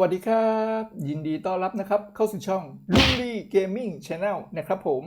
วัสดีครับ ยินดีต้อนรับนะครับ เข้าสู่ช่องลุงลีเกมมิ่งช n แนลนะครับผม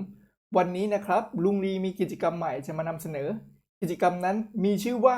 วันนี้นะครับลุงลีมีกิจกรรมใหม่จะมานำเสนอ กิจกรรมนั้นมีชื่อว่า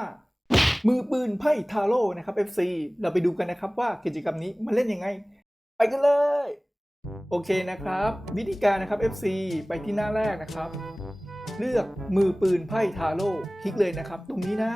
มือปืนไพ่ทาโร่นะครับ FC เราไปดูกันนะครับว่ากิจกรรมนี้มันเล่นยังไง ไปกันเลย โอเคนะครับ วิธีการนะครับ FC ไปที่หน้าแรกนะครับ เลือกมือปืนไพ่ทาโร่คลิกเลยนะครับ ตรงนี้นะ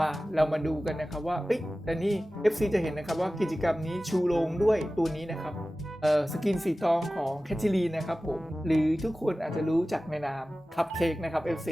มาเรามาดูกันนะครับว่าเอ้ยแต่นี่ FC จะเห็นนะครับว่ากิจกรรมนี้ชูโรงด้วยตัวนี้นะครับเอ่อสกินสีทองของแคทเธอรีนนะครับผมหรือทุกคนอาจจะรู้จักในนามคัพเค้กนะครับ FC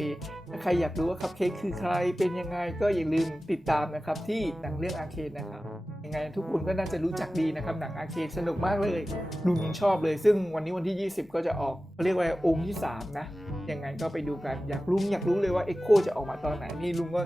ถ้าใครอยากรู้ว่าคัพเค้กคือใครเป็นยังไงก็อย่าลืมติดตามนะครับที่หนังเรื่องอาเคนนะครับยังไงทุกคนก็น่าจะรู้จักดีนะครับหนังอาเคนสนุกมากเลยลุงยังชอบเลย ซึ่งวันนี้วันที่ 20 ก็จะออกเขาเรียกว่าองค์ที่ 3 นะยังไงก็ไปดูกันอยากรู้อยากรู้เลยว่าเอ็กโคจะออกมาตอนไหนนี่ลุงก็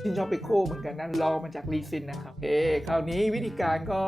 ชื่นชอบเอ็กโคเหมือนกันนะรอมาจากรีซินนะครับเอคราวนี้วิธีการก็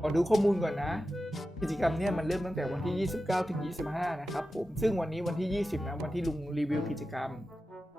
ขอดูข้อมูลก่อนนะ กิจกรรมเนี่ยมันเริ่มตั้งแต่วันที่ 29 ถึง 25 นะครับผมซึ่งวันนี้วันที่ 20 นะวันที่ลุงรีวิวกิจกรรม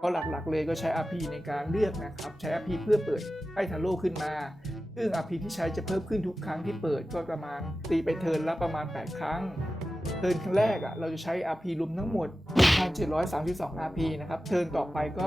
ก็หลักๆเลยก็ใช้ RP ในการเลือกนะครับ ใช้ RP เพื่อเปิดไพ่ทาโร่ขึ้นมา ซึ่ง RP ที่ใช้จะเพิ่มขึ้นทุกครั้งที่เปิดก็ประมาณตีไปเทิร์นละประมาณ 8 ครั้ง เทิร์นครั้งแรกอะเราจะใช้ RP รวมทั้งหมด 1,732 RP นะครับ เทิร์นต่อไปก็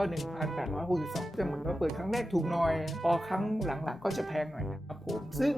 1,862จะเหมือนว่าเปิดครั้งแรกถูกหน่อย พอครั้งหลังๆก็จะแพงหน่อยนะครับผม ซึ่ง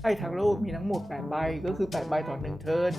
ไพ่ทางโร่มีทั้งหมด 8 ใบ ก็คือ 8 ใบต่อ 1 เทิร์น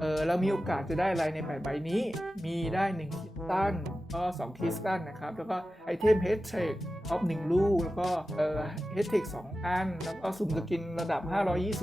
เออเรามีโอกาสจะได้อะไรใน 8 ใบนี้ มีได้ 1 คิสตัน ก็ 2 คิสตันนะครับ แล้วก็ไอเทมเฮดเทคออฟ1ลูก แล้วก็เออเฮดเทค2อัน แล้วก็สุ่มสกินระดับ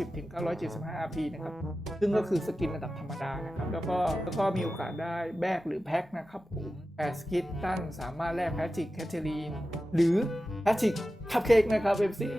520-975 RP นะครับ ซึ่งก็คือสกินระดับธรรมดานะครับ แล้วก็แล้วก็มีโอกาสได้แบกหรือแพ็คนะครับผมแอดสกิตตันสามารถแลกแพทริกแคทเธอรีนหรือแพทริกคัพเค้กนะครับเบบซี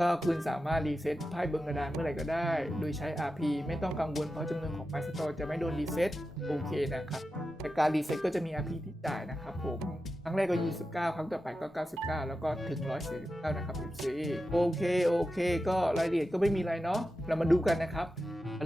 ก็คุณสามารถรีเซ็ตไพ่เบิงกระดานเมื่อไหร่ก็ได้ โดยใช้ RP ไม่ต้องกังวลเพราะจำนวนของไมสโตร์จะไม่โดนรีเซ็ตโอเคนะครับ แต่การรีเซ็ตก็จะมี RP ที่จ่ายนะครับผม ครั้งแรกก็ 29 ครั้งต่อไปก็ 99 แล้วก็ถึง 149 นะครับ FC โอเคโอเค ก็รายละเอียดก็ไม่มีอะไรเนาะ เรามาดูกันนะครับ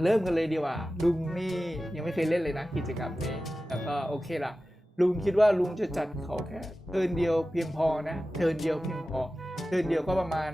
เริ่มกันเลยดีกว่า ลุงนี่ยังไม่เคยเล่นเลยนะกิจกรรมนี้ แล้วก็โอเคละลุงคิดว่าลุงจะจัดเขาแค่เทิร์นเดียวเพียงพอนะ เทิร์นเดียวเพียงพอ เทิร์นเดียวก็ประมาณ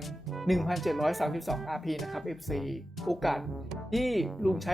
1,732 RP นะครับ FC โอกาสที่ลุงใช้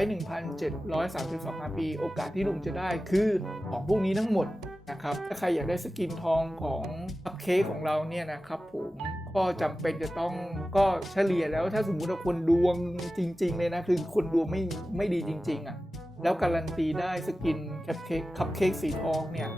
1,732 RP โอกาสที่ลุงจะได้คือของพวกนี้ทั้งหมดนะครับ ถ้าใครอยากได้สกินทองของคัพเค้กของเราเนี่ยนะครับผมก็จำเป็นจะต้องก็เฉลี่ยแล้วถ้าสมมุติว่าคนดวงจริง ๆ เลยนะ คือคนดวงไม่ไม่ดีจริง ๆอะแล้วการันตีได้สกินคัพเค้กคัพเค้กสีทองเนี่ย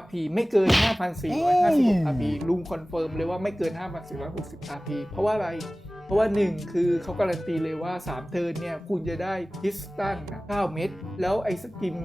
RP ไม่เกิน 5,456 RP ลุงคอนเฟิร์มเลยว่าไม่เกิน 5,460 RP เพราะว่าอะไร เพราะว่า 1 คือเขาการันตีเลยว่า 3 เทิร์นเนี่ย คุณจะได้พิสตัน9เม็ดแล้วไอ้สกิน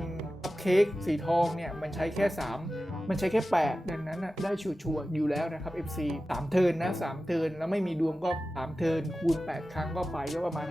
คัพเค้กสีทองเนี่ย มันใช้แค่ 3 มันใช้แค่ 8 ดังนั้นน่ะได้ชัวร์ๆอยู่แล้วนะครับ FC 3 เทิร์นนะ 3 เทิร์นแล้วไม่มีดวงก็ 3 เทิร์นคูณ 8 ครั้งก็ไปก็ประมาณ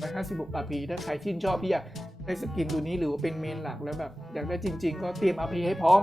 5,456 RP ถ้าใครชื่นชอบที่อยาก ได้สกินตัวนี้หรือว่าเป็นเมนหลักแล้วแบบอยากได้จริง ๆ ก็เตรียม RP ให้พร้อม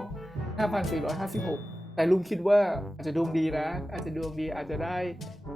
5,456 แต่ลุงคิดว่าอาจจะดวงดีนะ อาจจะดวงดีอาจจะได้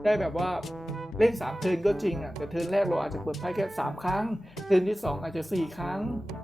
ได้แบบว่าเล่น 3 เทิร์นก็จริงอะแต่เทิร์นแรกเราอาจจะเปิดไพ่แค่ 3 ครั้ง เทิร์นที่ 2 อาจจะ 4 ครั้ง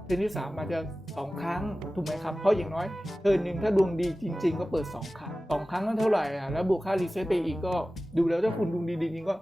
เทิร์นที่ 3 อาจจะ 2 ครั้งถูกไหมครับ เพราะอย่างน้อยเทิร์นหนึ่งถ้าดวงดีจริง ๆ ก็เปิด 2 ครั้ง 2 ครั้งก็เท่าไหร่อะแล้วบวกค่ารีเซ็ตไปอีกก็ดูแล้วถ้าคุณดวงดีจริงๆก็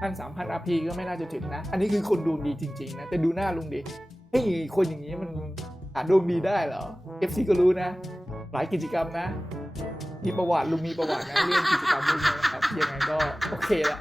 พันสามพันอาพีก็ไม่น่าจะถึงนะ อันนี้คือคนดวงดีจริงๆนะ แต่ดูหน้าลุงดิ เฮ้ยคนอย่างนี้มันหาดวงดีได้เหรอ FC ก็รู้นะ หลายกิจกรรมนะ มีประวัติลุงมีประวัตินะเรื่องกิจกรรมพวกนี้นะครับยังไงก็โอเคละ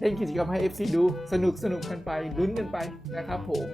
เล่นกิจกรรมให้ FC ดูสนุกสนุกกันไปลุ้นกันไปนะครับ ผม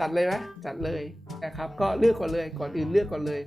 จัดเลยไหมจัดเลยนะครับ ก็เลือกก่อนเลยก่อนอื่นเลือกก่อนเลย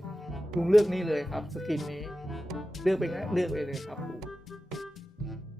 ลุงเลือกนี่เลยครับสกินนี้ เลือกไปงั้นเลือกไปเลยครับผม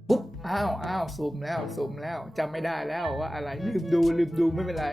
ปุ๊บอ้าวอ้าวสุ่มแล้วสุ่มแล้วจำไม่ได้แล้วว่าอะไรลืมดูลืมดูไม่เป็นไร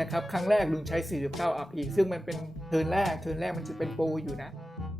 นะครับครั้งแรกลุงใช้ 49 RP ซึ่งมันเป็นเทิร์นแรกเทิร์นแรกมันจะเป็นโปรอยู่นะ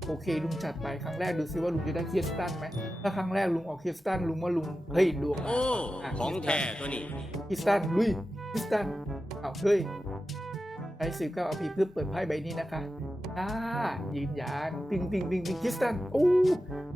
โอเคลุงจัดไปครั้งแรกดูซิว่าลุงจะได้เคียสตันไหมถ้าครั้งแรกลุงออกเคียสตันลุงว่าลุงเฮ้ยดวงมาโอ้ของแท้ตัวนี้เคียสตันลุยเคียสตันเอาเฮ้ยใช้49 RP เพื่อเปิดไพ่ใบนี้นะคะอ่ายืนยันติงติงติงติงคิสตันโอ้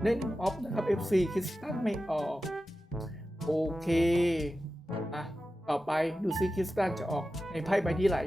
ได้หนึ่งออฟนะครับ FC คิสตันไม่ออก โอเค อะ ต่อไปดูซิคริสตันจะออกในไพ่ใบที่ไหน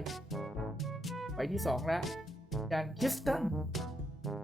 ใบที่สองแล้วยานคริสตัน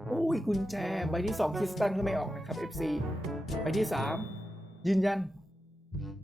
โอ้ยกุญแจใบที่สองคริสตันก็ไม่ออกนะครับ FC ใบที่สามยืนยัน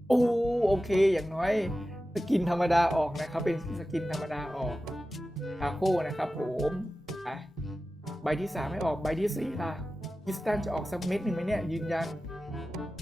โอ้โอเค อย่างน้อยสกินธรรมดาออกนะครับ เป็นสกินธรรมดาออกทาโก้นะครับผมไปใบที่สามไม่ออกใบที่สี่ล่ะคริสตันจะออกสักเม็ดหนึ่งไหมเนี่ยยืนยัน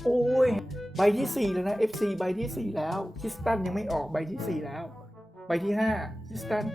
โอ้ย ใบที่สี่แล้วนะ FC ใบที่สี่แล้วคิสตันยังไม่ออกใบที่สี่แล้ว ใบที่ห้าคิสตัน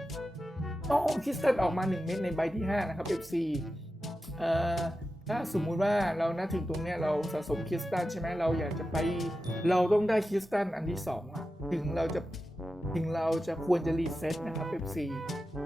อ๋อคิสตันออกมาหนึ่งเม็ดในใบที่ห้านะครับ FC เอ่อถ้าสมมุติว่าเรานัถึงตรงเนี้ยเราสะสมคริสตัลใช่ไหมเราอยากจะไป เราต้องได้คริสตัลอันที่สองอะถึงเราจะถึงเราจะควรจะรีเซ็ตนะครับ F4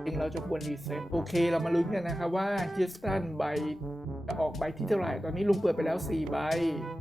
ถึงเราจะควรรีเซ็ตโอเคเรามาลุ้นกันนะครับว่าคริสตัลใบ จะออกใบที่เท่าไหร่ ตอนนี้ลุงเปิดไปแล้ว 4 ใบ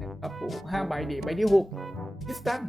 นะครับผมห้าใบเดี๋ยวใบที่6คิสตัล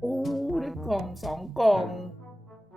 โอ้ได้กล่อง 2 กล่อง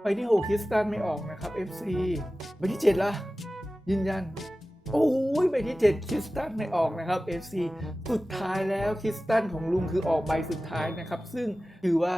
ใบที่ 6คิสตัลไม่ออกนะครับ FC ใบที่ 7 ล่ะ ยืนยัน โอ้ยใบที่ 7คริสตันไม่ออกนะครับ FC สุดท้ายแล้วคริสตันของลุงคือออกใบสุดท้ายนะครับ ซึ่งถือว่า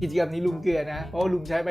กิจกรรมนี้ลุงเกลือนะ เพราะลุงใช้ไป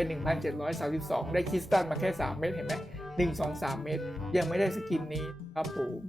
1,732 ได้คริสตันมาแค่ 3 เม็ดเห็นไหม 1 2 3 เม็ดยังไม่ได้สกินนี้ครับผม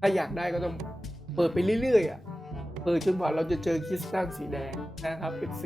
ถ้าอยากได้ก็ต้องเปิดไปเรื่อยๆอะเปิดจนกว่าเราจะเจอคริสตัลสีแดงนะครับ FC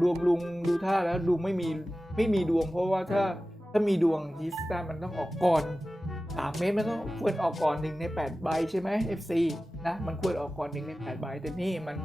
ดวงลุงดูท่าแล้วลุงไม่มีไม่มีดวง เพราะว่าถ้าถ้ามีดวงคริสตัลมันต้องออกก่อนสามเมตรมันต้องควรออกก่อนหนึ่งใน8ใบใช่ไหม FC นะมันควรออกก่อนหนึ่งใน8ใบแต่นี่มัน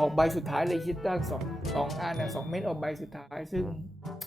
ออกใบสุดท้ายเลยคิดตั้งสองสองอันนะสองเม็ดออกใบสุดท้ายซึ่ง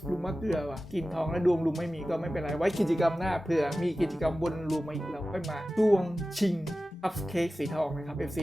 ลุงมะเกลือว่ะกินทองและดวงลุงไม่มีก็ไม่เป็นไร ไว้กิจกรรมหน้าเผื่อมีกิจกรรมบนลุงมาอีกเราค่อยมาดวงชิงคัพเค้กสีทองนะครับ FC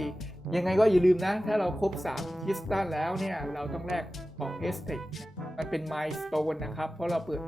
ยังไงก็อย่าลืมนะ ถ้าเราครบ3คริสตัลแล้วเนี่ย เราต้องแลกของเอสเทคมันเป็นไมล์สโตนนะครับ เพราะเราเปิด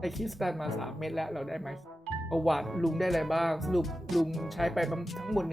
ได้คริสตัลมา 3 เม็ดแล้วเราได้ไมล์ ประวัติลุงได้อะไรบ้าง สรุปลุงใช้ไปทั้งหมด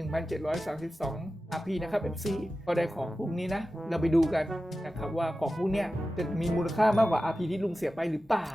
1,732 RP นะครับ FC ก็ได้ของพวกนี้นะ เราไปดูกันนะครับว่าของพวกเนี้ยจะมีมูลค่ามากกว่า RP ที่ลุงเสียไปหรือเปล่า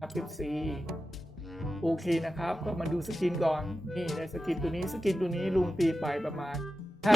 ครับ FC โอเคนะครับ ก็มาดูสกินก่อน นี่ได้สกินตัวนี้สกินตัวนี้ลุงตีไปประมาณ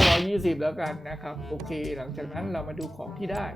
520 แล้วกันนะครับ โอเค หลังจากนั้นเรามาดูของที่ได้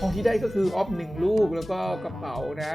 ของที่ได้ก็คือออฟหนึ่งลูกแล้วก็กระเป๋านะ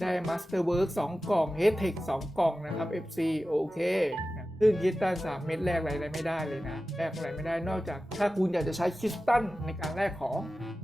ได้ Masterwork 2 กล่อง h e t e c h 2 กล่องนะครับ FC โอเคซึ่งคริสตัล3เม็ดแรกอะไรอะไรไม่ได้เลยนะ แรกอะไรไม่ได้นอกจาก ถ้าคุณอยากจะใช้คริสตัลในการแลกของ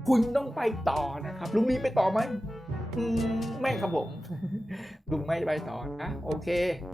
คุณต้องไปต่อนะครับ ลุงนี้ไปต่อไหมไม่ครับผมลุงไม่ไปต่อนะโอเค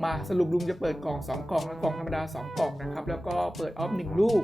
มาสรุปลุงจะเปิดกล่อง 2 กล่องและกล่องธรรมดา 2 กล่องนะครับ แล้วก็เปิดออฟ1ลูก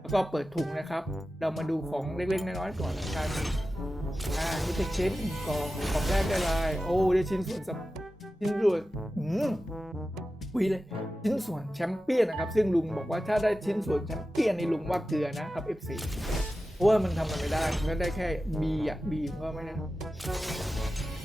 แล้วก็เปิดถุงนะครับ เรามาดูของเล็กๆน้อยๆก่อนละกัน อ่าฮิตเช็คกล่องกล่องแรกได้ลาย โอ้ได้ชิ้นส่วนสับชิ้นส่วนอืมคุยเลยชิ้นส่วนแชมเปี้ยนนะครับ ซึ่งลุงบอกว่าถ้าได้ชิ้นส่วนแชมเปี้ยนในลุงว่าเกลือนะครับ F4 เพราะว่ามันทำมันไม่ได้มันก็ได้แค่ B อะ B ก็ไม่ได้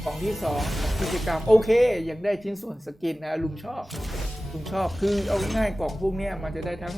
ของที่สองกิจกรรมโอเค ยังได้ชิ้นส่วนสกินนะลุงชอบลุงชอบคือเอาง่ายกล่องพวกนี้มันจะได้ทั้ง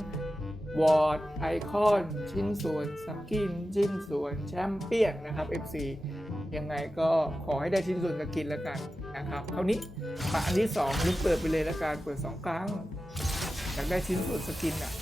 วอร์ดไอคอนชิ้นส่วนสกินชิ้นส่วนแชมเปี้ยนนะครับ FC ยังไงก็ขอให้ได้ชิ้นส่วนสกินแล้วกันนะครับคราวนี้มาอันที่2ลุงเปิดไปเลยแล้วกันเปิด 2 ครั้งอยากได้ชิ้นส่วนสกินอะ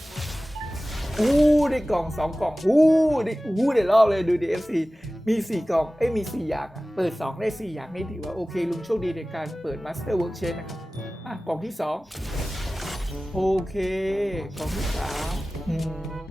อู้ได้กล่อง 2 กล่องอู้ได้อู้ได้รอบเลยดูดิ FC มี 4 กล่องเอ้ยมี 4 อย่างอะเปิด 2 ได้ 4 อย่างนี่ถือว่า โอเคลุงโชคดีในการเปิด Master Workshop นะครับอะกล่องที่ 2 โอเคกล่องที่สาม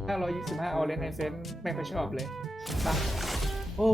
ห้าร้อยยี่สิบห้าออเรนไอเซนไม่ค่อยชอบเลยปะโอ้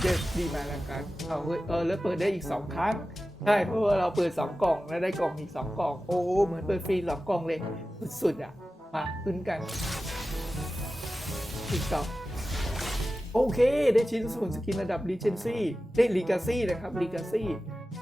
เจ็ดดีมาแล้วกันเอาเฮ้ยเออแล้วเปิดได้อีกสองครั้งใช่เพราะว่าเราเปิดสองกล่องแล้วได้กล่องอีกสองกล่อง โอ้เหมือนเปิดฟรีสองกล่องเลยสุดๆอะมาขึ้นกัน อีกสองโอเค ได้ชิ้นส่วนสกินระดับ Regency ได้ Legacy นะครับ Legacy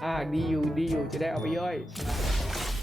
อ่าดีอยู่ดีอยู่จะได้เอาไปย่อย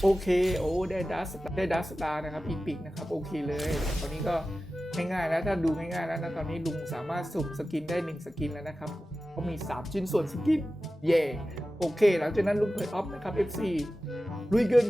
โอเคโอ้ได้ดัสได้ดัสตาร์นะครับอีพิกนะครับโอเคเลยตอนนี้ก็ง่ายๆแล้วถ้าดูง่ายๆแล้วนะตอนนี้ลุงสามารถสุ่มสกินได้1สกินแล้วนะครับเขามี 3 ชิ้นส่วนสกินเย่โอเค หลังจากนั้นลุงเปิดออฟนะครับ FC ลุยเกัน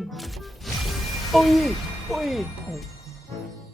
โอ้ยโอ้ย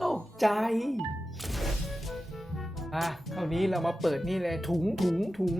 ตกใจอะคราวนี้เรามาเปิดนี่เลยถุงถุงถุง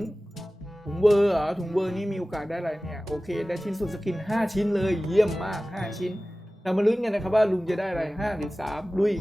ถุงเวอร์เหรอถุงเวอร์นี่มีโอกาสได้อะไรเนี่ยโอเค ได้ชิ้นส่วนสกิน 5 ชิ้นเลยเยี่ยมมาก 5 ชิ้น เรามาลุ้นกันนะครับว่าลุงจะได้อะไร 5 หรือ 3 ลุย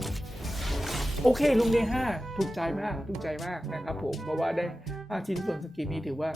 โอเค ลุงได้ 5 ถูกใจมากถูกใจมากนะครับผมเพราะว่าได้ 5 ชิ้นส่วนสกินนี้ถือว่า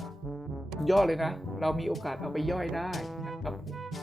ยอดเลยนะ เรามีโอกาสเอาไปย่อยได้นะครับ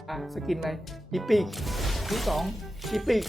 อะสกินอะไรฮิปปิกที่2ฮิปปิก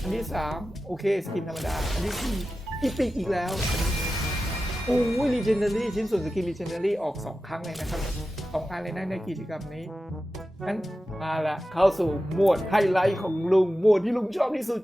อันที่ 3 โอเค สกินธรรมดา อันที่4อีพิกอีกแล้ว โอ้ย Legendary ชิ้นส่วนสกิน Legendary ออก 2 ครั้งเลยนะครับสองอันเลยนะในกิจกรรมนี้งั้นมาละเข้าสู่หมวดไฮไลท์ของลุงหมวดที่ลุงชอบที่สุด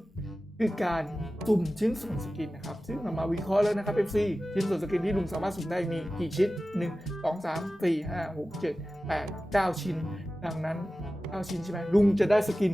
คือการสุ่มชิ้นส่วนสกินนะครับ ซึ่งเรามาวิเคราะห์แล้วนะครับ FC ชิ้นส่วนสกินที่ลุงสามารถสุ่มได้มีกี่ชิ้น 1 2 3 4 5 6 7 8 9 ชิ้น ดังนั้น 9 ชิ้นใช่ไหมลุงจะได้สกิน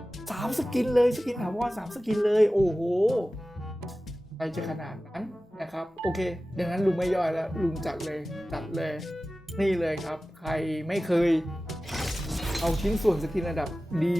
3 สกินเลยสกินถาว่า3สกินเลย โอ้โหไปจะขนาดนั้น นะครับ โอเคดังนั้นลุงไม่ย่อยแล้ว ลุงจัดเลยจัดเลย นี่เลยครับ ใครไม่เคย เอาชิ้นส่วนสกินระดับดี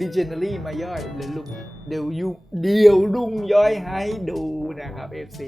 Legendary มาย่อยเดี๋ยลุงเดี๋ยวยุเดี๋ยวลุงย่อยให้ดูนะครับ FC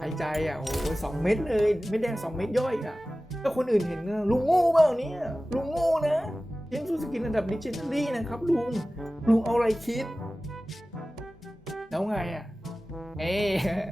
หายใจอะโอ้โหสองเม็ดเลยไม่แดงสองเม็ดย่อยอะถ้าคนอื่นเห็นลุงโง่เปล่าเนี่ยลุงโง่นะชิ้นส่วนสกินระดับ Legendary นะครับลุงลุงเอาอะไรคิด แล้วไงอะ เอ้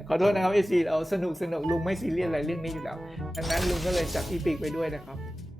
ขอโทษนะครับเอซีเอาสนุกสนุกลุงไม่ซีเรียสอะไรเรื่องนี้อยู่แล้ว ดังนั้นลุงก็เลยจับอีพีกไปด้วยนะครับ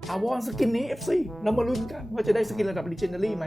อาวอนสกินนี้ FC เรามาลุ้นกันว่าจะได้สกินระดับ Legendary ไหม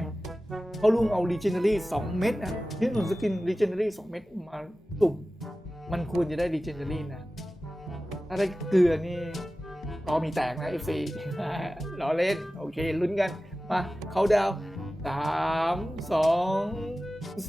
เพราะลุงเอา Legendary 2 เม็ดนะที่หนุนสกิน Legendary 2 เม็ดมาตุ่มมันควรจะได้ Legendary นะ ถ้าได้เกลือนี่ก็มีแตกนะ FC ล้อเล่น โอเค ลุ้นกัน มาเขาดาวสามสอง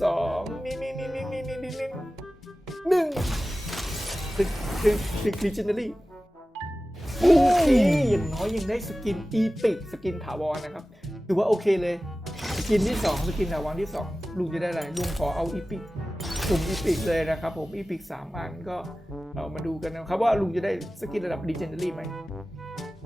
สองนี่นี่นี่นี่นี่นี่ หนึ่งตึกตึกตึกดิจิทัลลี่โอเคอย่างน้อยยังได้สกินอีพิกสกินถาวรนะครับถือว่าโอเคเลย สกินที่ 2 สกินถาวรที่ 2 ลุงจะได้อะไร ลุงขอเอาอีพิกกลุ่มอีพิกเลยนะครับผมอีพิกสามอันก็เรามาดูกันนะครับว่าลุงจะได้สกินระดับดิจิทัลลี่ไหม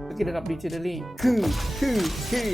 สกินระดับ Legendary คือคือคือ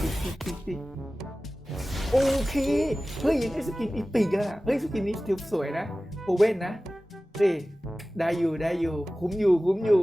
ติ๊กติ๊กติ๊กติ๊ก โอเค เฮ้ยยังได้สกินอีปิกอะเฮ้ยสกินนี้ถือสวยนะโอเว่นนะสิได้อยู่ได้อยู่ คุ้มอยู่คุ้มอยู่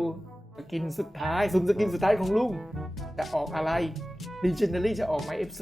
สกินสุดท้ายสุ่มสกินสุดท้ายของลุงจะออกอะไร Legendary จะออกไหม FC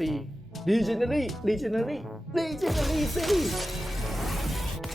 Legendary Legendary Legendary สิ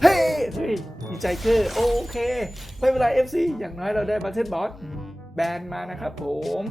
เฮ้ยเฮ้ยดีใจเกอร์โอเค ไม่เป็นไร FC อย่างน้อยเราได้บัตเทิลบอสแบนมานะครับผม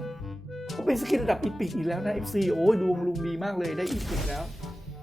ก็เป็นสกินระดับอีพิกอีกแล้วนะ FC โอ้ยดวงลุงดีมากเลยได้อีพิกแล้ว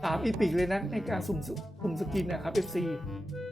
สามอีพิกเลยนะในการสุ่มสุ่มสกินนะครับ FC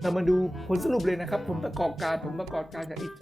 เรามาดูผลสรุปเลยนะครับผลประกอบการผลประกอบการจากอีก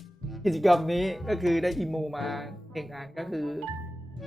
กิจกรรมนี้ก็คือได้อีโมมาหนึ่งอันก็คือ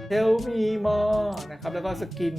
เทลมีมอนะครับ แล้วก็สกิน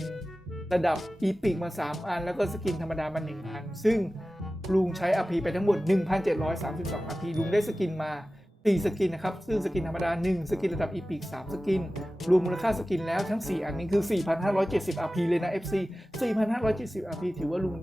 ระดับอีพิกมา 3 อัน แล้วก็สกินธรรมดามา1อัน ซึ่งลุงใช้ RP ไปทั้งหมด 1,732 RP ลุงได้สกินมา 4 สกินนะครับ ซึ่งสกินธรรมดา 1 สกินระดับอีพิก3สกิน รวมมูลค่าสกินแล้วทั้ง 4 อันนี้คือ 4,570 RP เลยนะ FC 4,570 RP ถือว่าลุง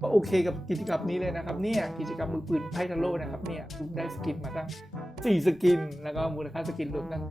ก็โอเคกับกิจกรรมนี้เลยนะครับเนี่ยกิจกรรมมือปืนไพ่ทาโร่นะครับเนี่ยลุงได้สกินมาตั้ง 4 สกิน แล้วก็มูลค่าสกินรวมทั้ง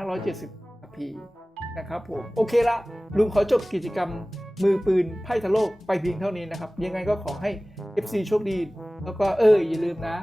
4,570 RP นะครับผมโอเคละลุงขอจบกิจกรรมมือปืนไพ่ทะโลกไปเพียงเท่านี้นะครับ ยังไงก็ขอให้ FC โชคดี แล้วก็เอออย่าลืมนะ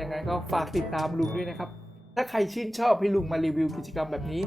ยังไงก็ฝากติดตามลุงด้วยนะครับ ถ้าใครชื่นชอบให้ลุงมารีวิวกิจกรรมแบบนี้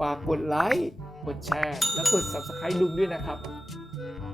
ฝากกดไลค์กดแชร์แล้วกด Subscribe ลุงด้วยนะครับ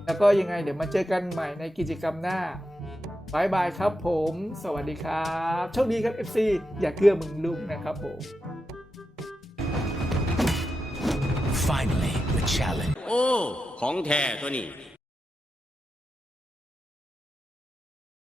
แล้วก็ยังไงเดี๋ยวมาเจอกันใหม่ในกิจกรรมหน้าบายบายครับผม สวัสดีครับ โชคดีครับ FC อย่าเกลือมึงลุงนะครับผม Finally, the challenge. โอ้ ของแท้ตัวนี้